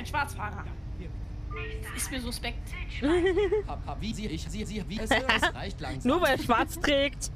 kein Schwarzfahrer. Das ist mir suspekt. Wie sie, ich, sie, sie, wie es, reicht langsam. Nur weil er schwarz trägt.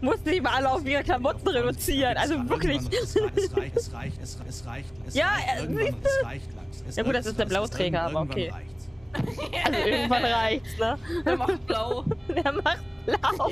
Mussten sie mal alle auf ihre Klamotten reduzieren. Also wirklich. Es reicht, es reicht, es reicht, es, es reicht. Es Ja, reicht, äh, es reicht langsam. Ja gut, das ist der Blauträger, aber okay. reicht's. Also irgendwann reicht's, ne? Der macht blau. Der macht blau.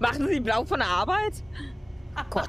Machen sie blau von der Arbeit? Gott.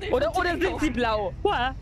Nee, Oder, oder sind sie blau? Ja,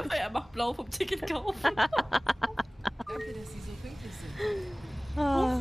aber er macht blau vom Ticket kaufen. Danke, dass Sie so pünktlich sind. Ah.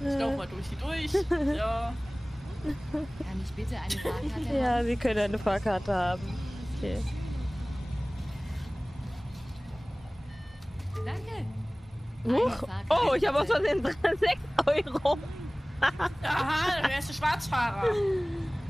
Ich lauf mal durch die durch. Ja. Kann ich bitte eine Fahrkarte Ja, haben? sie können eine Fahrkarte haben. Okay. Danke. Huch. Oh, ich habe aus bitte. Versehen 6 Euro. Aha, der erste Schwarzfahrer.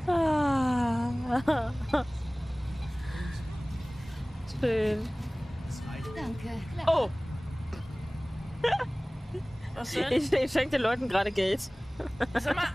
Ah. Schön. Danke. Oh, Was denn? ich, ich schenke den Leuten gerade Geld. Sag mal.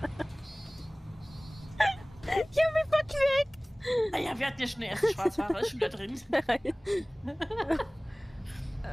Ich habe mich verklickt. Ah ja, wir hatten ja schon den ersten Schwarzfahrer. Ist schon wieder drin.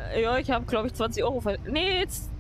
Äh, ja, ich habe, glaube ich, 20 Euro ver... Nee, jetzt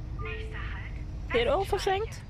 10 Euro verschenkt.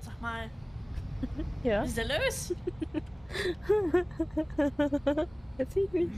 Sag mal, Ja, was ist denn los? jetzt sehe ich nicht.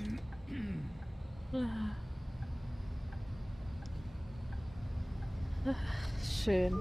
Schön.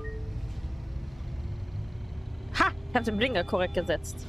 Ha! Ich habe den Blinker korrekt gesetzt.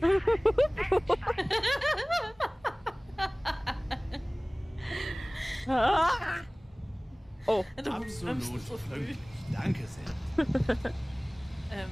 Ah. oh, Du Absolut. Danke sehr. Ähm,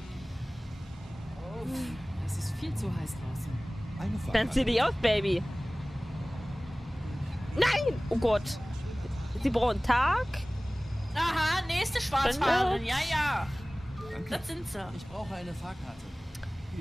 viel zu heiß draußen. Eine dann zieh dich aus, Baby. Nein! Oh Gott. Sie brauchen Tag. aha, nächste Schwarzfahrerin. Ja, ja. Danke. Das sind sie. Ich brauche eine Fahrkarte.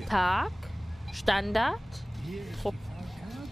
Tag. Standard. Hier ist die. Fahrkarte.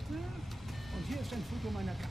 Und hier ist ein Foto meiner Karte.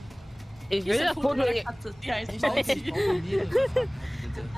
Ich Hier will das Foto. der Katze. Die heißt Ich brauche, ich Bauzi. brauche mehrere Fahrkarten, bitte.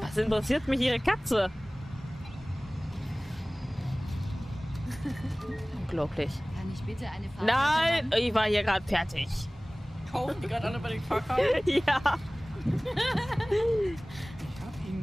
Was interessiert mich ihre Katze? Unglaublich. Kann ich bitte eine Fahrkarte Nein, haben? ich war hier gerade fertig. Kaufen die gerade alle bei den Fahrkarten? Ja.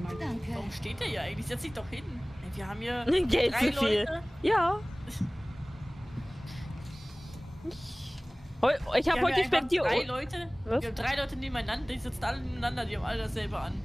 Mein... Danke. Warum steht der hier eigentlich? Setz dich doch hin. Wir haben hier Geld drei zu viel. Leute. Ja. Ich habe heute die drei Leute. Was? Wir haben drei Leute nebeneinander, die sitzen alle nebeneinander, die haben alle dasselbe an.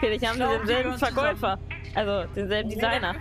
Vielleicht haben sie denselben Verkäufer. Also denselben Designer.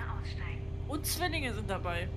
Und Zwillinge sind dabei,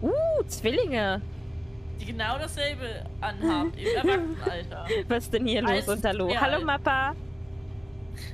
Uh, Zwillinge. die genau dasselbe anhaben im Erwachsenenalter. Was ist denn hier los und hallo? ja, Hallo Mappa.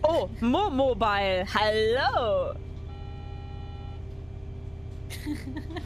Oh, Momobile. Hallo.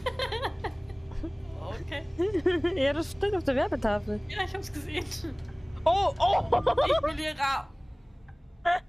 Okay. ja, das steht auf der Werbetafel. Ja, ich hab's gesehen. Oh, oh. Ich will hier ra. Äh.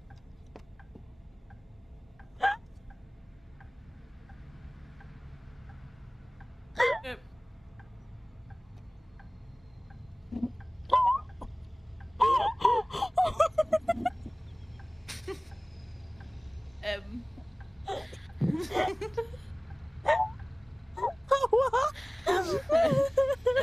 ähm.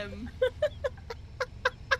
ähm.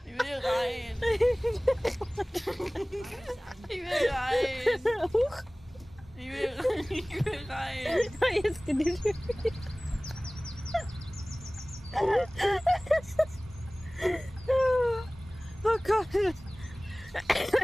Ich will hier rein. Ich will rein. Huch. Ich will rein. Ich will rein. Jetzt geht die Tür. Oh Gott.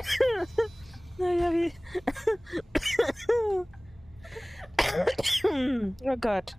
Naja, wie. Oh Gott.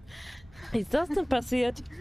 Wie ist das denn passiert?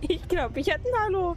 Ich glaube, ich hatte ein Hallo.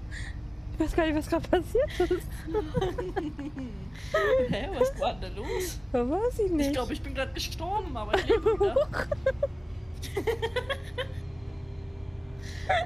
Ich weiß gar nicht, was gerade passiert ist. Hä, was war denn da los? Weiß ich nicht. Ich glaube, ich bin gerade gestorben, aber ich lebe wieder.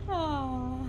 Ah.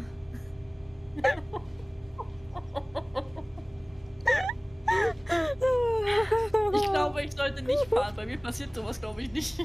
Ich glaube, ich sollte nicht fahren. Bei mir passiert sowas, glaube ich, nicht.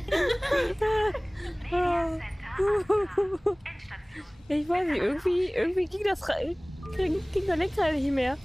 Ich weiß nicht, irgendwie, irgendwie ging das rein. Ging, ging der Lenkrad nicht mehr.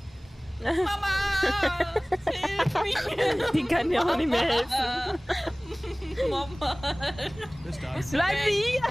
Mama! Hilf mir! Die kann dir auch nicht mehr helfen. Mama! Bis dann. Bleib hier!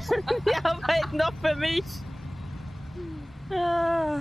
Die arbeiten noch für mich. Ah.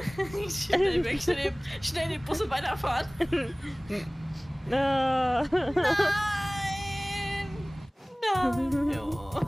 Schnell weg, schnell, schnell den Bus und weiterfahren. Ah. Nein! Nein! Jo.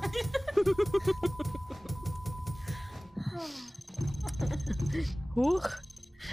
Huch.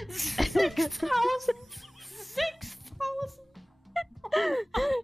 6000! 6000!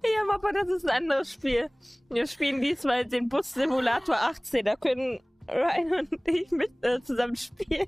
Ja, Papa, das ist ein anderes Spiel. Wir spielen diesmal den Bus-Simulator 18. Da können Ryan und ich mit äh, zusammen spielen.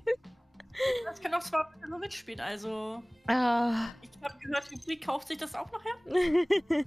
Das kann auch zwar nur mitspielen, also. Ah. Ich habe gehört, Hybrid kauft sich das auch nachher.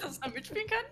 Dass er mitspielen kann?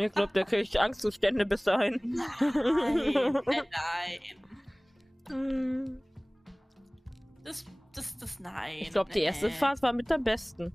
Ich glaube, der kriegt Angstzustände bis dahin. Nein, nein, nein. Hm. Das, das, das, nein. Ich glaube, die erste. Fahrt war mit am besten.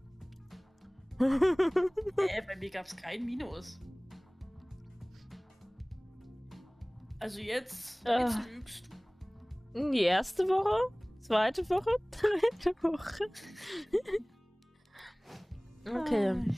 Nee, bei mir gab es kein Minus. Also jetzt, Ah. jetzt lügst du. Die erste Woche, zweite Woche, dritte Woche. Okay. Ah,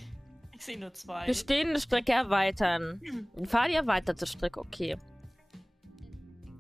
Ich sehe nur zwei. Bestehende Strecke erweitern. Hm. Fahr die erweiterte Strecke, okay.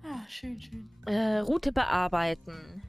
Ah, schön, schön. Äh, Route bearbeiten.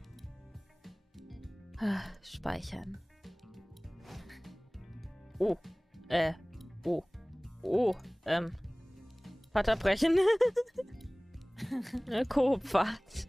Ah, speichern. Oh. Äh. Oh. Oh. Ähm. Vater brechen. Koopfahrt.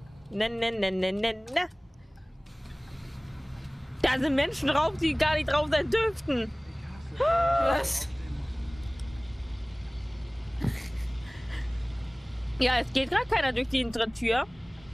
na na na na na na Da sind Menschen drauf, die gar nicht drauf sein dürften. Was? Ja, es geht gerade keiner durch die hintere Tür.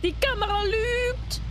Die Kamera lügt.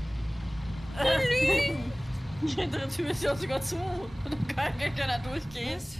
Die hintere Tür ist ja sogar zu. Da kann gar keiner durchgehen. Was?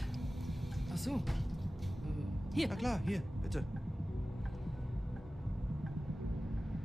Ach so. Äh, Hier, Na klar, hier, bitte.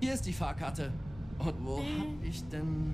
Hier ist die Fahrkarte. Und wo hab ich denn...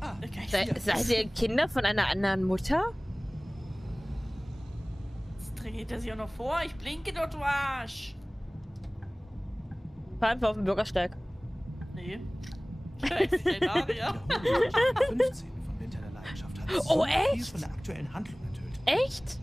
Ah, ich Se seid ihr Kinder von einer anderen Mutter? Jetzt dreht er sich auch noch vor. Ich blinke doch, du Arsch. Fahr einfach auf den Bürgersteig. Nee. Scheiße, Szenario. 15 von Winter der Leidenschaft hat Oh, so viel echt? von der aktuellen Handlung enthüllt. Echt?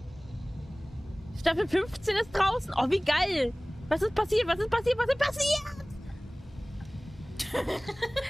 Staffel 15 ist draußen. Oh, wie geil. Was ist passiert? Was ist passiert? Was ist passiert?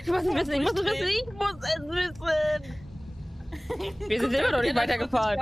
Ich muss es wissen, ich muss es wissen, ich muss es wissen. Wir sind immer noch nicht weitergefahren.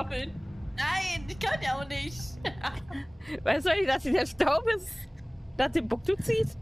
Nein, ich kann ja auch nicht. Weißt du eigentlich, dass der Staub ist, dass den Buktu zieht?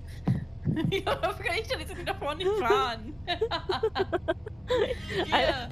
ja, dafür kann ich doch jetzt nach vorne nicht fahren. Hier.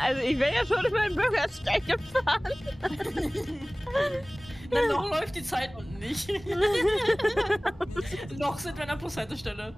Also ich wäre ja schon über den Bürgersteig gefahren. Na, noch läuft die Zeit unten nicht. noch sind wir an der Bushaltestelle.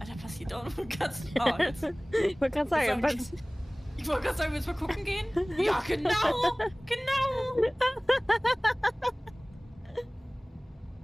Ah, da passiert auch noch ganz nichts. Ich wollte gerade sagen, Sag ich- was, Ich wollte gerade sagen, willst du mal gucken gehen? Ja, genau! Genau!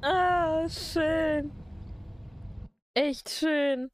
Ah, schön. Echt schön.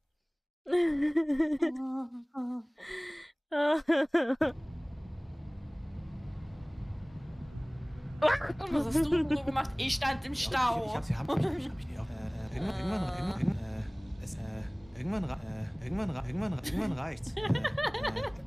Und was hast du so gemacht? Ich stand im Ich, Stau. ich hab sie, hab ich, hab ich, ich äh, irgendwann äh. reicht, äh, äh, äh, äh, irgendwann reicht, äh, irgendwann reicht, äh, irgendwann reicht's, äh,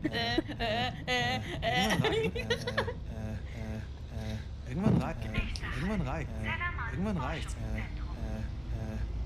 äh, äh,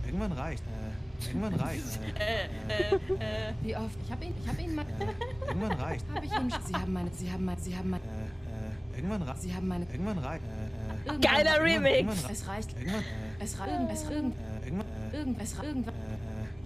irgendwann reicht, äh, irgendwann reicht, äh, Äh, äh, äh. Wie oft? Ich habe ihn, ich habe ihn mal. äh, irgendwann reicht, Habe ich ihn. Sie haben meine, Sie haben meine, Sie haben meine, äh, äh, irgendwann reicht, Sie haben meine. irgendwann reicht, äh, äh, Irgendwann- Geiler irgendwann- Remix. irgendwann Es reicht. Irgendwann, äh, Es reicht. Es äh, irgendwann, äh, Irgend. Es irgendwann.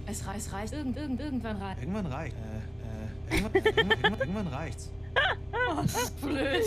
Äh, äh, Es reicht. Es reicht. Irgend. Irgend. Irgendwann reicht. Irgendwann reicht. Äh, äh, irgendwann, äh, irgendwann, irgendwann, irgendwann reicht's. Oh, das ist blöd.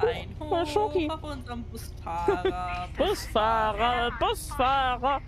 Ein Schoki. Hoch auf unserem Busfahrer. Busfahrer, Busfahrer.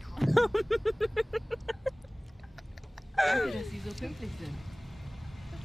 Danke, dass Sie so pünktlich sind.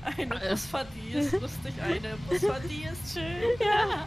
Eine Busfahrt, die ist lustig. Eine Busfahrt, die ist schön. Ja,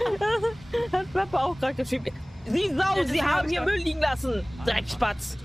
hat Papa auch gerade geschrieben. Sie Sau, Sie hab haben hier. Müll liegen lassen. Dreckspatz.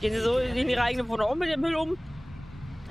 Gehen Sie so in Ihre eigene Wohnung auch mit dem Müll um?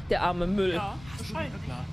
Der arme Müll. Ja, klar.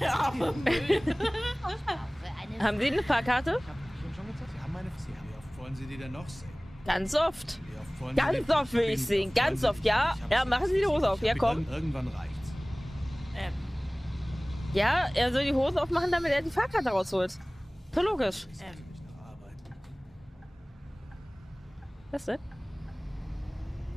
Der arme Müll. Haben Sie eine Fahrkarte? Ich hab schon schon gesagt, Sie haben meine... Sie haben... Wie oft wollen Sie die denn noch sehen? Ganz oft. Ganz oft will ich sehen. Ganz oft, ja. Ja, machen Sie die Hose auf. Ja, komm. Irgendwann reicht's. ähm, Ja, er soll die Hose aufmachen, damit er die Fahrkarte rausholt. So logisch. ähm, Nicht nach Arbeit. Was denn?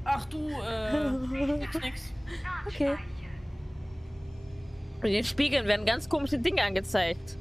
ach du, äh, nix, nix. Okay. In den Spiegeln werden ganz komische Dinge angezeigt.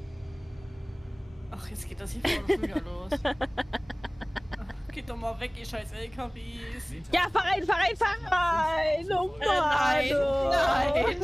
Ach, jetzt geht das hier vorne wieder los. Geht doch mal weg, ihr scheiß LKWs. Ja, fahr rein, fahr rein, fahr rein! Oh Äh, nein, Mann.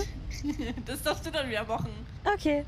nein. Das darfst du dann wieder machen. Okay.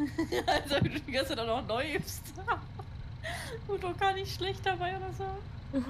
Also, wenn du die ganze Zeit auch noch läufst. Und doch gar nicht schlecht dabei oder so.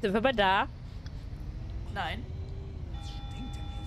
Sind wir bei da? Nein. Was stinkt denn hier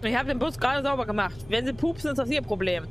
so? Ich habe den Bus gerade sauber gemacht. Wenn sie pupsen, ist das ihr Problem.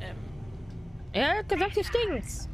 Ähm, Er hat gesagt, hier stinkt's.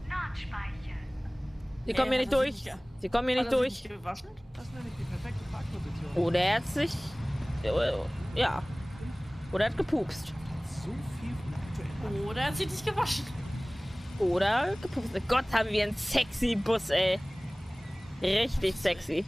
Sie kommen Äh, hier nicht hat er durch. nicht Sie kommen hier nicht durch. nicht gewaschen? Das nenne ich die perfekte Parkposition. Oder er hat sich. äh, Ja. Oder er hat gepupst. Oder er hat sich nicht gewaschen. Oder gepupst. Gott, haben wir einen sexy Bus, ey. Richtig sexy.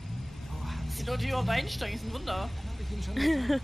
Die Leute hier überhaupt einsteigen, ist ein Wunder. Hab.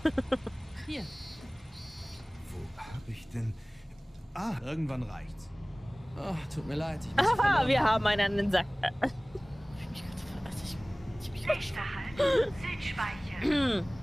Hier, Wo hab ich denn... Ah, irgendwann reicht's. Oh, tut mir leid. Aha, wir haben einen an den Sack. Ich mich gerade ver- also ich, ich mich gerade Nächster Halt, Südspeicher.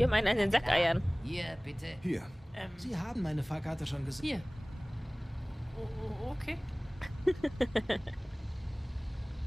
Wir haben einen an den Sackeiern. hier, bitte. Hier. ähm, Sie haben meine Fahrkarte schon gesehen. Hier, oh, oh, okay.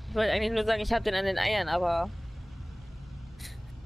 Ich wollte eigentlich nur sagen, ich habe den an den Eiern, aber.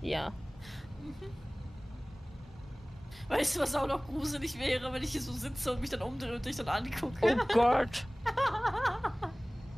Ja. Weißt du, was auch noch gruselig wäre, wenn ich hier so sitze und mich dann umdrehe und dich dann angucke? Oh Gott.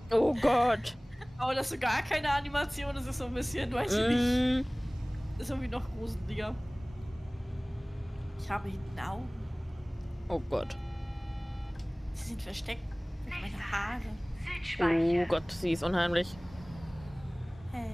Oh Gott. Aber das ist so gar keine Animation, das ist so ein bisschen, weiß ich nicht. Mm, Das ist irgendwie noch gruseliger. Ich habe hinten Augen. oh Gott. Sie sind versteckt. Mit meiner Haare. Oh. Gott, sie ist unheimlich. Hä?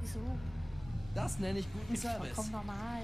Wieso? Das nenne ich guten Service. Vollkommen normal.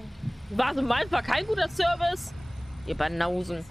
War so meins war kein guter Service. Ihr Banausen.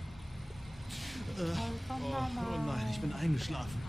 Vollkommen Oh, normal. oh nein, ich bin eingeschlafen.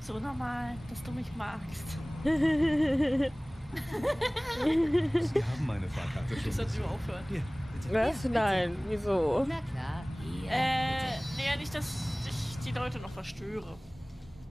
So normal, dass du mich magst. Sie haben meine Fahrkarte Ich schon sollte gesehen. lieber aufhören. Hier. Was? Nein, wieso? na klar, hier. Äh, nee, ja, nicht, dass ich die Leute noch verstöre.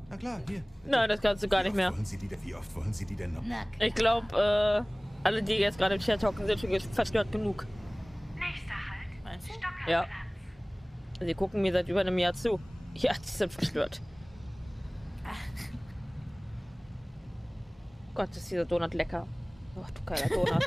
Na klar, hier. Nein, das kannst du gar nicht mehr. Wollen Sie die, denn- wie oft wollen Sie die denn noch? Na klar. Ich glaube, äh, alle, die jetzt gerade im Chat hocken, sind schon verstört genug. Nächster Halt, Meinst du? Stockerplatz. Ja. Sie gucken mir seit über einem Jahr zu. Ja, die sind verstört. Gott, ist dieser Donut lecker. Ach du geiler Donut. Ey,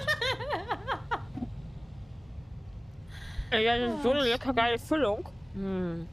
ja, das ist so eine lecker geile Füllung. Mm.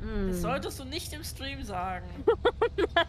Mm. Das solltest du nicht im Stream sagen.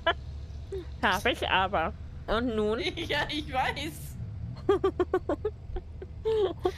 Hab ich aber. Und nun? ja, ich weiß.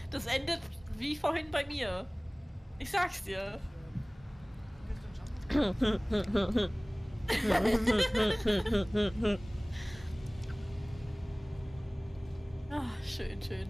Das endet wie vorhin bei mir. Ich sag's dir. Ah, schön, schön.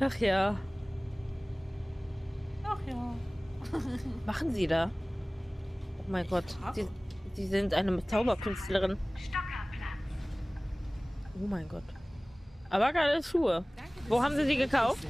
Ach ja. Ach ja. Machen Sie da? Oh mein Gott. frage. Sie, Sie sind eine Zauberkünstlerin. Oh mein Gott. Aber geile Schuhe. Danke, Wo haben Sie die gekauft?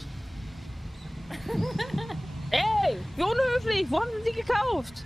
Ey, wie unhöflich. Wo haben Sie die gekauft?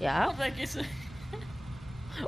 Ja.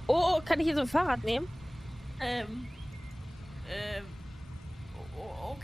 Oh, kann ich hier so ein Fahrrad nehmen? Ähm.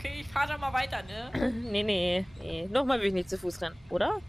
Okay, ich fahr da mal weiter, ne? Nee, nee, nee. Nochmal will ich nicht zu Fuß rennen, oder?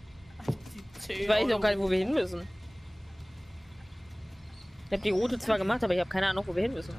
Die 10 Ich weiß auch gar nicht, wo wir hin müssen. Ich habe die Route zwar gemacht, aber ich habe keine Ahnung, wo wir hin müssen.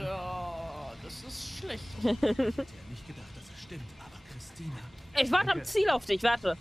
Ja, das ist schlecht. Ich hätte ja nicht gedacht, dass es stimmt, aber Christina. Ich warte am Ziel auf dich, warte.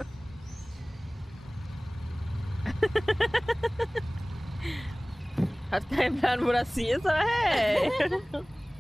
Hat keinen Plan, wo das Ziel ist, aber hey.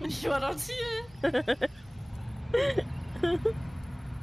Ich war doch Ziel.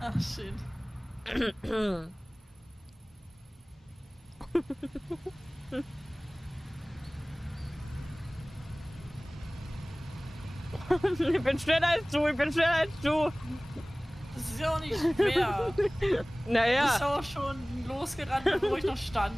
Ach, shit. ich bin schneller als du, ich bin schneller als du. Das ist ja auch nicht schwer. Du bist Naja. auch schon losgerannt, bevor ich noch stand.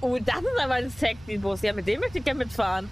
Oh, das ist aber ein sexy Bus. Ja, mit dem möchte ich gerne mitfahren.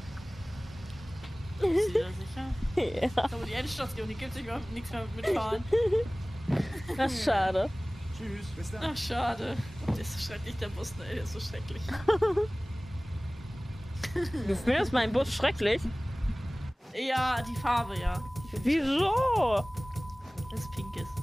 Bist du dir sicher? Ja, Aber die Endstation, die gibt sich überhaupt nichts mehr mitfahren. das ist schade. Tschüss, bis dann. Ach, schade. Der ist so schrecklich, der Bus, ne? Der ist so schrecklich. Du findest meinen Bus schrecklich. Ja, die Farbe, ja. Wieso? Das pink ist.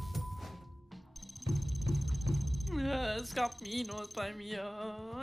Es gab Minus bei mir.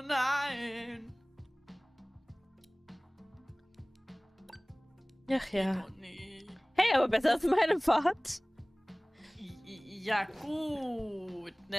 Nein. Ach ja. Hey, aber besser als meine Fahrt. Ja, gut, ne?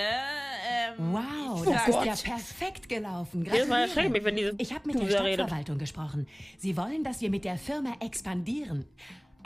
Ähm, Wow, das sag- ist ja perfekt gelaufen. Gratuliere. Ich habe mit der. Stadtverwaltung gesprochen. Sie wollen, dass wir mit der Firma expandieren.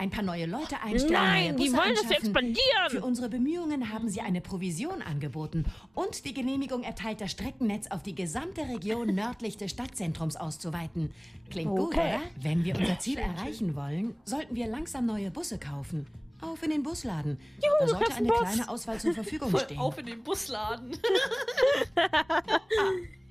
Ein paar neue Leute einstellen. Nein, die wollen, wir anschaffen. Für expandieren. unsere Bemühungen haben sie eine Provision angeboten und die Genehmigung erteilt, das Streckennetz auf die gesamte Region nördlich des Stadtzentrums auszuweiten. Klingt gut, Okay. oder? Wenn wir unser Ziel erreichen wollen, sollten wir langsam neue Busse kaufen. Auf in den Busladen. da du sollte eine Bus. kleine Auswahl zur Verfügung Voll stehen. auf in den Busladen.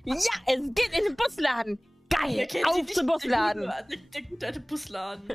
Ja, es geht in den Busladen. Geil, auf zum Busladen. Der gute alte Busladen.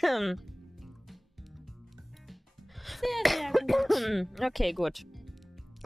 Schön. Sehr, sehr gut. Okay, gut.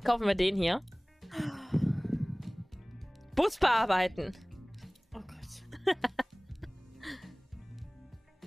Kaufen wir den hier. Bus bearbeiten. Oh Gott.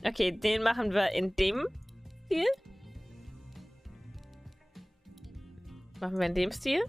Okay, den machen wir in dem Stil. Machen wir in dem Stil.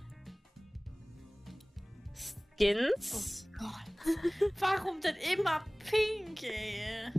Skins. Oh Gott. Warum denn immer pink, ey?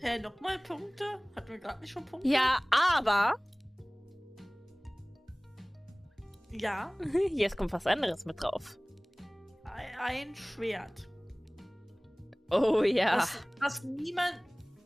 Hä, nochmal Punkte? Hatten wir gerade nicht schon Punkte? Ja, aber Ja, jetzt kommt was anderes mit drauf. ein, Schwert. Oh ja. Das, das niemand,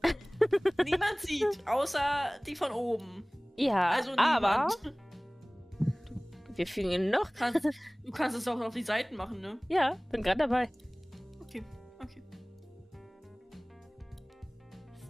niemand sieht, außer die von oben. Ja, Also aber wir fügen ihn noch. Kannst, du kannst es auch auf die Seiten machen, ne? Ja, bin gerade dabei. Okay, okay.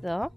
So.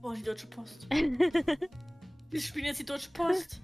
Boah, die Deutsche Post. Wir spielen jetzt die Deutsche Post.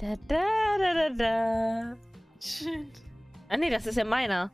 Da, da, da. Da, da. Schön. Ah, nee, das ist ja meiner.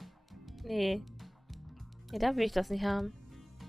Nee. Nee, da will ich das nicht haben.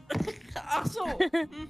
Ach so. Hm.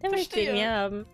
Da will ich den hier haben.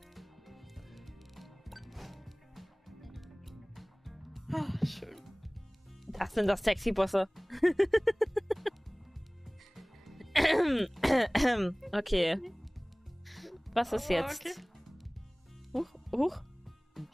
Ah, schön. Das sind das sexy Bosse. okay. Was ist Oh, jetzt? okay. Huch, huch.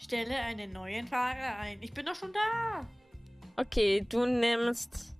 Stelle einen neuen Fahrer ein. Ich bin doch schon da. Okay, du nimmst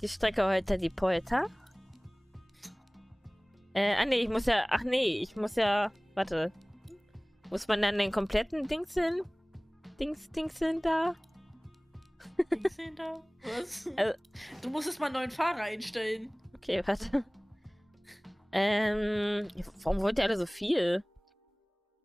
die Strecke heute die Polter. Äh, ah nee, ich muss ja. Ach nee, ich muss ja. Warte. Muss man dann den kompletten Dingseln? Dings, Dingseln da? Ich sehe da. Was? Also- du musstest mal einen neuen Fahrer einstellen. Okay, warte. Ähm, warum wollt ihr alle so viel?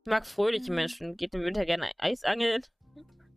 Ich mag fröhliche Mhm. Menschen. Geht im Winter gerne Eis angeln.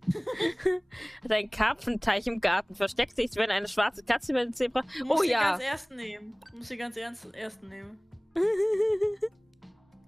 Hat einen Karpfenteich im Garten. Versteckt sich, wenn eine schwarze Katze über den Zebra. Du musst Oh ja. ganz ersten nehmen. Du musst die ganz ernst ersten nehmen.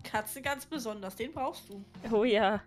Katzen ganz besonders, den brauchst du. Oh ja.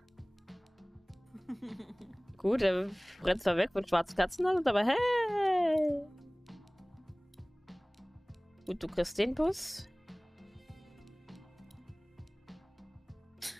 Gut, er rennt zwar weg, wenn schwarze Katzen sind, aber hey! Gut, du kriegst den Bus.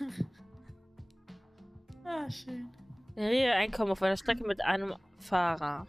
ah, schön. Generiere Einkommen auf einer Strecke mit einem Fahrer.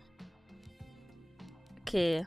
Okay.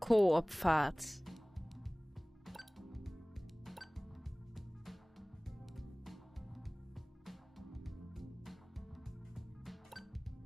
Koop-Fahrt.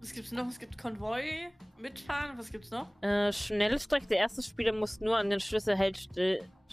Was gibt's noch? Es gibt Konvoi, mitfahren, was gibt's noch? Äh, schnelle Strecke. Der erste Spieler muss nur an den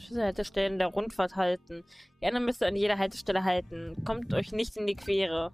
Schlüsselhaltestell Schlüsselhaltestellen der Rundfahrt halten. Anderen müsst ihr an jeder Haltestelle halten. Kommt euch nicht in die Quere.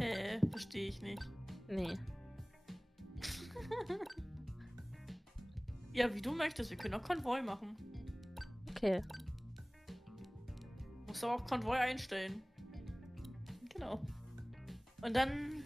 Äh, verstehe ich nicht. Nee. Ja, wie du möchtest, wir können auch Konvoi machen. Okay. Musst aber auch Konvoi einstellen. Genau. Und dann.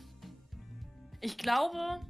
Ich glaube,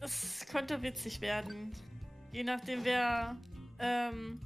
es könnte witzig werden. Je nachdem, wer. Ähm.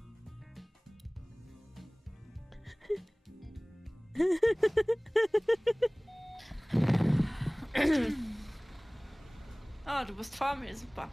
ah, du bist vor mir, super.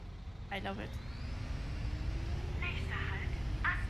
I love it.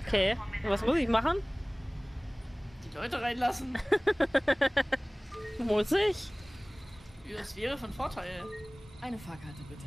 Okay. Was muss ich machen? Die Leute reinlassen. Muss ich? Ja, Das wäre von Vorteil. Eine Fahrkarte bitte.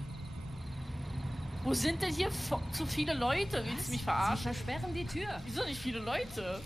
Wo sind denn hier zu viele Leute? Willst du mich Sie verarschen? versperren die Tür. Wieso nicht viele Leute?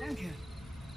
Danke.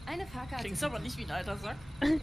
Eine Fahrkarte. Klingst aber nicht wie ein alter Sack.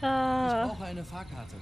Ich Ah, brauche eine Fahrkarte.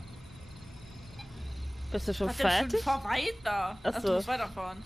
bist du schon Hat der schon fertig? fahr weiter. Ach Ach, so. du musst weiterfahren.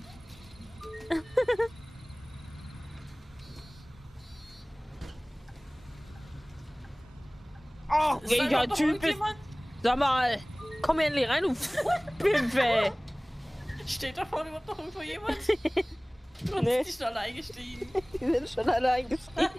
Oh, welcher Typ ist. Sag mal, komm endlich rein, du Pimp, ey. Steht da vorne überhaupt noch irgendwo jemand? Du Nee. dich schon alle eingestiegen. Die sind schon alle eingestiegen.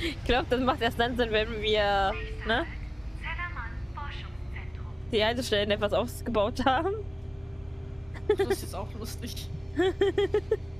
ich glaube, das macht erst dann Sinn, wenn wir ne, die Haltestellen etwas ausgebaut haben. Das ist jetzt auch lustig.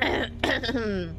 Hm,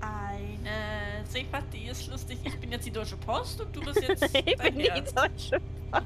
Eine Seepartie ist lustig. Ich bin jetzt die Deutsche Post und du bist jetzt. ich bin die. Deutsche.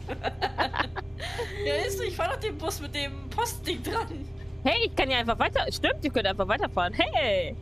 Ja, ist so, ich fahr doch den Bus mit dem Postding dran. Hey, ich kann ja einfach weiter. Stimmt, ihr könnt einfach weiterfahren. Hey!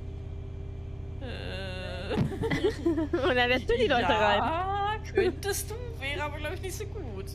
Äh, Und dann lässt du die Leute rein. ja, könntest du, wäre aber glaube ich nicht so gut.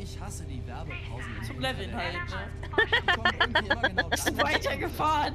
Ich hasse die Werbepausen. Zum Leveln halt, ne? Genau Bist weitergefahren?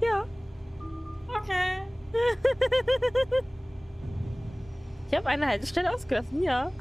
Ja. Okay. Ich habe eine Haltestelle ausgelassen, ja.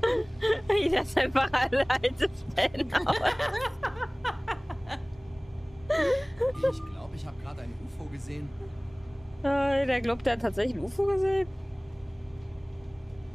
Ich lasse einfach alle Haltestellen aus. Ich glaube, ich habe gerade ein UFO gesehen. Oh, der glaubt, der hat tatsächlich ein UFO gesehen.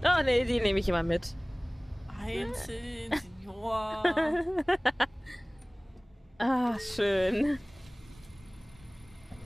Oh nee, die nehme ich immer mit. Einzeln, Senior. Ah, schön.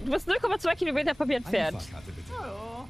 Du bist 0,2 Kilometer von mir entfernt. Hallo.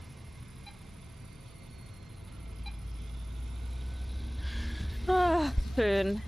Ah, schön.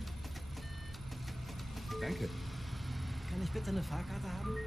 Danke. Kann ich bitte eine Fahrkarte haben?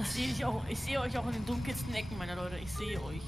Ich sehe ich sehe euch auch in den dunkelsten Ecken, meine Leute. Ich sehe euch.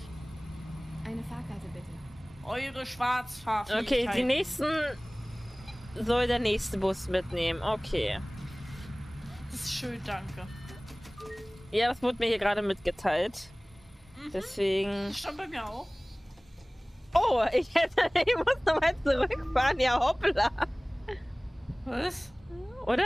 Eine Fahrkarte. Eure Schwarzfahrfähigkeit. Okay, die nächsten soll der nächste Bus mitnehmen. Okay. Das ist schön, danke. Ja, das wurde mir hier gerade mitgeteilt. Mhm. Deswegen. Das stand bei mir auch. Oh, ich hätte. Ich muss nochmal zurückfahren. Ja, hoppla. Was? Oder?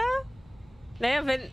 Naja, wenn.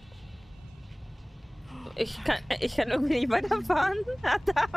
Ich kann, ich kann irgendwie nicht weiterfahren. Ah, da.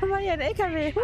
da war ja ein LKW.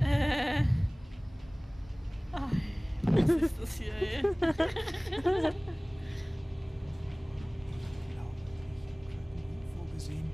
Äh. Was ist das hier, ey?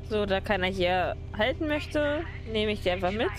So, da keiner hier halten möchte, nehme ich die einfach mit.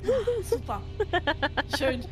Super. Schön.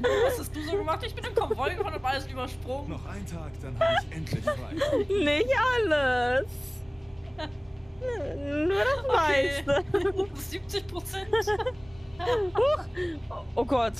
Was hast du so gemacht? Ich bin im Konvoi gefahren und alles übersprungen. Noch ein Tag, dann habe ich endlich frei. Nicht alles. Nur das Okay. meiste. 70 Prozent. Huch. Oh Gott.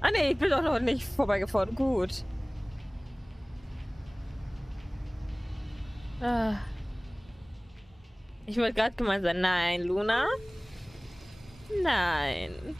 Ah nee, ich bin doch noch nicht vorbeigefahren. Gut. Ah. Ich wollte gerade gemeint sein. Nein, Luna. Nein.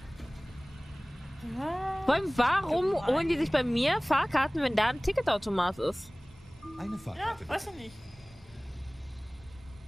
Vor allem, warum holen die sich bei mir Fahrkarten, wenn da ein Ticketautomat ist? Eine Ja, Fahrkarte. weiß ich nicht.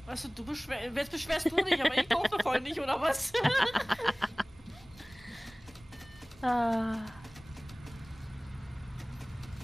Weißt du, du beschwer jetzt beschwerst du dich, aber ich brauche voll nicht, oder was? Ah.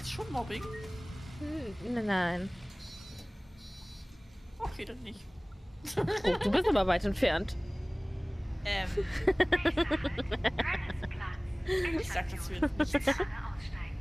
ist schon Mobbing. Nein, nein. Okay, dann nicht. Oh, du bist aber weit entfernt. Ähm, ich sag das wird nichts. Aussteigen.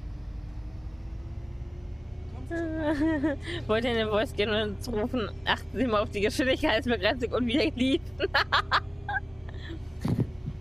Wollte in den Voice gehen und uns rufen, achten Sie mal auf die Geschwindigkeitsbegrenzung und wieder liefen.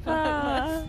Ah.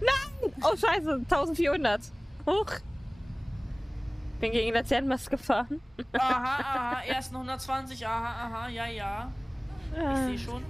Nein! Oh scheiße, 1400. Huch. Bin gegen Laternenmast gefahren. Aha, aha, erst noch 120, aha, aha, ja, ja. Ich sehe schon.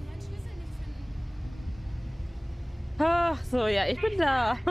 Ach so, ja, ich bin da.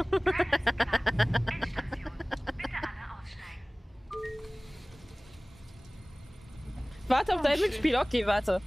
Warte auf Oh, dein. Mitspiel. Okay, warte.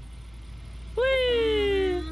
Hui.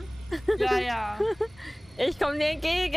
Ja, ja. Ich komme dir entgegen.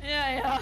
Ja, ja.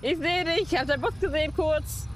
Ich sehe dich. Ich habe deinen Bus gesehen kurz.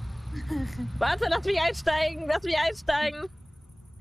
Warte, lass mich einsteigen. Lass mich einsteigen.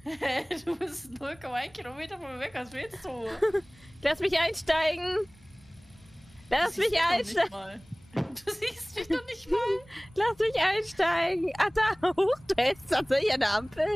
du bist 0,1 Kilometer von mir weg, was willst du? Lass mich einsteigen. Lass mich einsteigen. Du siehst mich doch nicht mal. Lass mich einsteigen. Ah, da. Huch, du hältst tatsächlich an der Ampel.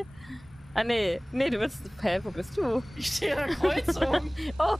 Ah, nee. Nee, du bist... Hä, wo bist du? Ich stehe an der Kreuzung. Oh.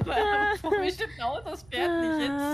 Aber vor mir steht ein Auto, das fährt nicht jetzt.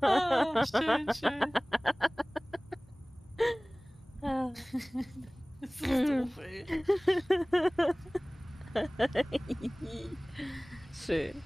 Ah, schön, schön. Das ist doof, ey. Schön.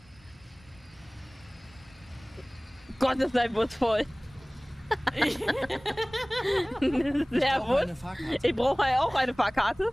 Gott, ist dein Bus voll. Ich, Sehr Brauche wohl. eine Fahrkarte. Ich brauche ja auch eine Fahrkarte.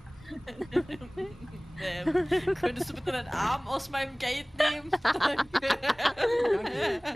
Ähm, könntest du bitte deinen Arm aus meinem Gate nehmen?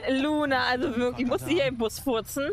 Luna, also wirklich, musst du hier im Bus furzen?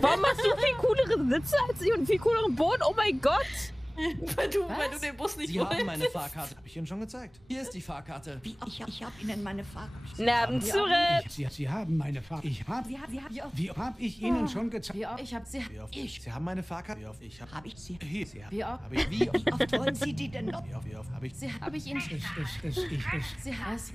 Warum hast du viel coolere Sitze als ich und viel cooleren Boden? Oh mein Gott! weil, du, weil du den Bus nicht Sie haben wolltest. meine Fahrkarte. Hab ich Ihnen schon gezeigt. Hier ist die Fahrkarte. Wie, ich, ich habe Ihnen meine Fahrt. Namen zurück! Ich, Sie, Sie haben meine Fahrt. Ich habe. Sie, haben- Sie haben. Wie habe ich Ihnen schon gezeigt? Wie oft? Ich hab sie. Wie oft? Ich. Sie haben meine Fahrkarte. Wie oft? Ich habe. Hab ich Sie. Hier. Sie Wie oft? Hab ich. Wie oft? Wie oft wollen Sie die denn noch? Wie oft? Wie oft? Hab ich. Sie hab ich Ihnen. Ich, ich, ich, ich, ich. Sie oft? Sie,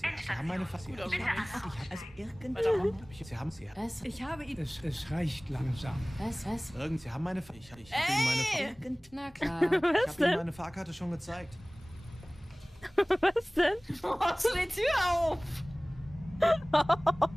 Sie haben meine Fahrkarte. Ich habe. Ich habe also irgend. Weitermachen. Ich, Sie haben. Sie haben. Ich habe Ihnen Es, es reicht langsam. Was? Was? Irgend. Sie haben meine Fahrkarte. Ich habe. Ich habe Ihnen meine Fahrkarte. irgend. Na klar. Ich habe Ihnen meine Fahrkarte schon gezeigt. Was denn? Machst du die Tür auf?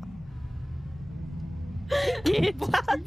Geht das?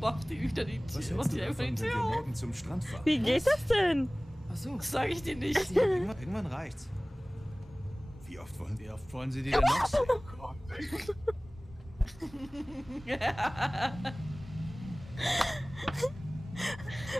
Mach die wieder die Was Tür. Mach die einfach die Tür auf. morgen zum Strand fahren? Wie geht das denn? Achso. Das sag ich dir nicht. Irgendwann, irgendwann reicht's. Wie oft wollen Wie oft wollen Sie die denn noch sehen?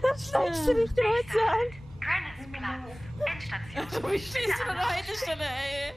Was schlägst du dich denn heute so an? Granitzplatz. Endstation. Wie stehst du an der Haltestelle, ey?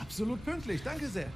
Absolut pünktlich. Danke sehr.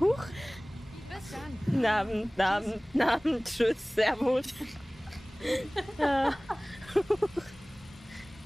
Huch. Bis dann. Namen, Namen, Namen, tschüss, servus. Ja.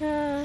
Ja.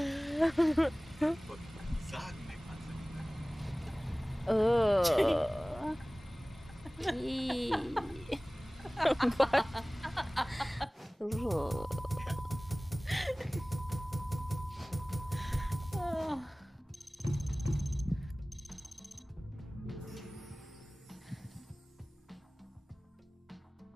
Oh. Ih. Oh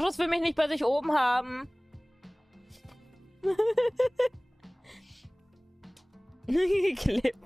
Brutus will mich nicht bei sich oben haben. geklippt.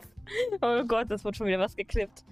Oh Gott, das wird schon wieder was geklippt.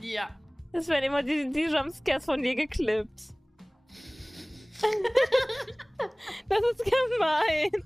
Ja. Es werden immer die, die Jumpscares von dir geklippt. das ist gemein.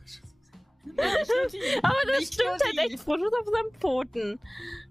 Aber das Nicht stimmt halt echt. Brutus auf seinen Pfoten.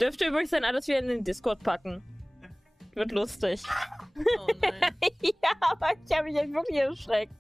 Dürfte übrigens dann alles wieder in den Discord packen. Wird lustig. Oh nein. ja, aber ich habe mich jetzt wirklich erschreckt.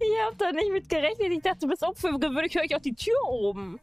Ich habe da nicht mit gerechnet. Ich dachte, bis auf für gewöhnlich höre ich auch die Tür oben.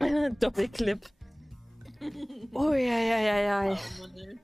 Doppelclip. Oh ja, ja, ja, ja. Oh Mann, ey.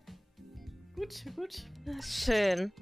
Gut, gut. Schön.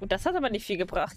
Und das hat aber nicht viel gebracht.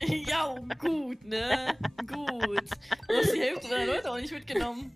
Ja, gut, ne? Gut. Du hast die Hälfte deiner Leute auch nicht mitgenommen.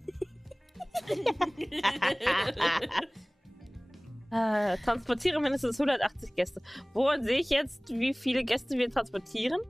äh, transportiere mindestens 180 Gäste. Woran sehe ich jetzt, wie viele Gäste wir transportieren?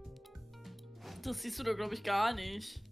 Das siehst du doch, glaube ich, gar nicht.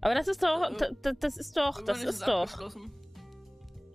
Aber das ist doch, Äh, da- da- das ist doch, das ist doch.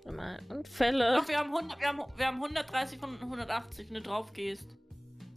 mal, Unfälle. Doch, wir haben, 100, wir, haben, wir haben 130 von 180, wenn du drauf gehst.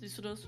Siehst du das?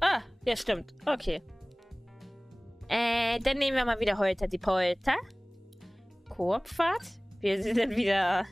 Ah, ja, stimmt. Okay. Äh, dann nehmen wir mal wieder Holter die Polter. Koopfahrt. Wir sind wieder.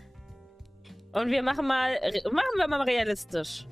Und wir machen mal. Machen wir mal realistisch.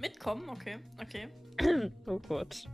Mitkommen? Okay, okay. Oh Gott.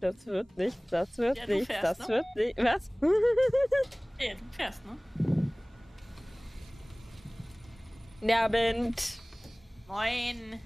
Das wird nicht, das wird Ja, nicht, fährst, das ne? wird nicht. Was? Ey, du fährst, ne? Abend. Moin.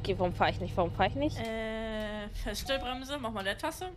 Okay, warum fahre ich nicht? Warum fahre ich nicht? Äh, Feststellbremse, mach mal der Tasse.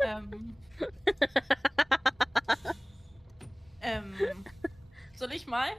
ähm. ähm. Soll ich mal?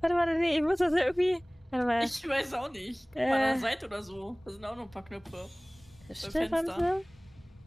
Warte, warte, nee, ich muss das ja irgendwie. Warte mal. Ich weiß auch nicht. Guck Äh. mal an der Seite oder so. Da sind auch noch ein paar Knöpfe. Stellbremse?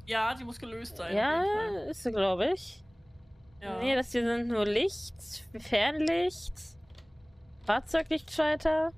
Ja, die muss gelöst sein. Ja, ist so, glaube ich. ja. Nee, das hier sind nur Licht, Fernlicht, Fahrzeuglichtschalter,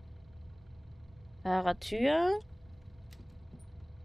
Fahrertür.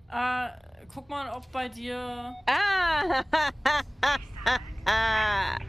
Ah, guck mal, ob bei dir. Ah! ah.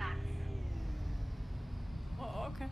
Oh, okay.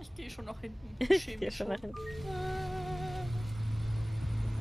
ich gehe schon nach hinten. Ich Hier mich schon schon. nach hinten.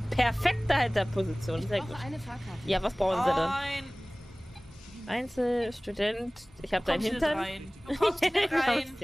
Perfekte Halterposition, sehr gut. eine Fahrkarte. Ja, was brauchen Sie denn? Nein, Einzel, Student, ich habe du deinen kommst hier nicht Hintern. rein.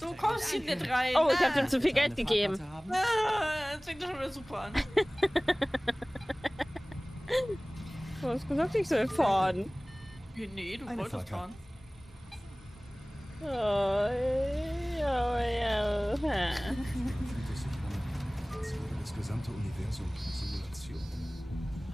Du kommst hier nicht rein. Oh, ich habe ihm zu viel Geld gegeben. Ah, Das fängt doch schon wieder super an. Du hast gesagt, ich soll fahren. Nee, du Eine wolltest Fahrkarte. fahren. Oh, ja, ja. Als wäre das gesamte Eine Simulation.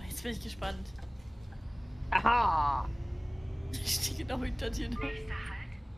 Jetzt bin ich gespannt. Aha. Ich stehe genau hinter dir. Nächster Halt,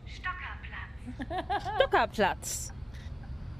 Stockerplatz. Stockerplatz.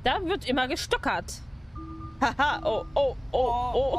Da wird immer gestockert. Haha, oh, oh, oh, oh.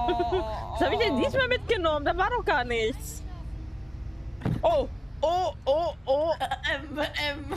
Was habe ich denn diesmal mitgenommen? Da war doch gar nichts. Oh, oh, oh, oh. Ähm, ähm.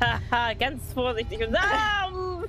Haha, ganz vorsichtig. Und, ah, mm.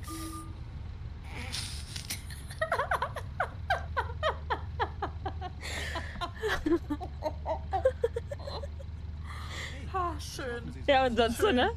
Ha, schön. Ja, und sonst so, ne?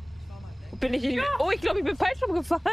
Bin ich in. Oh, ich glaube, ich bin falsch rumgefahren.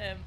Ähm.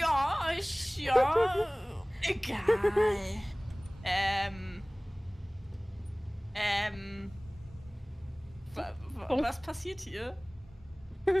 Ja, ich. Ja. egal. Ähm. Ähm. Wa wa was passiert hier?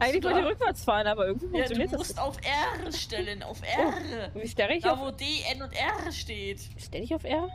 Eigentlich du wollte ich da? rückwärts fahren, aber irgendwie Ja, du funktioniert das musst nicht. auf R stellen, auf R. Wie stelle ich Da, auf... wo D, N und R steht. Stelle ich auf R?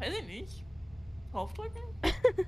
Weiß ich nicht. Draufdrücken?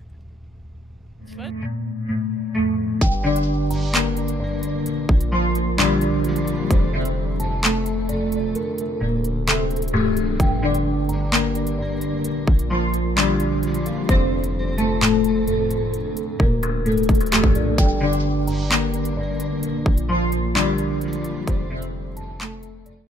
Ich weiß.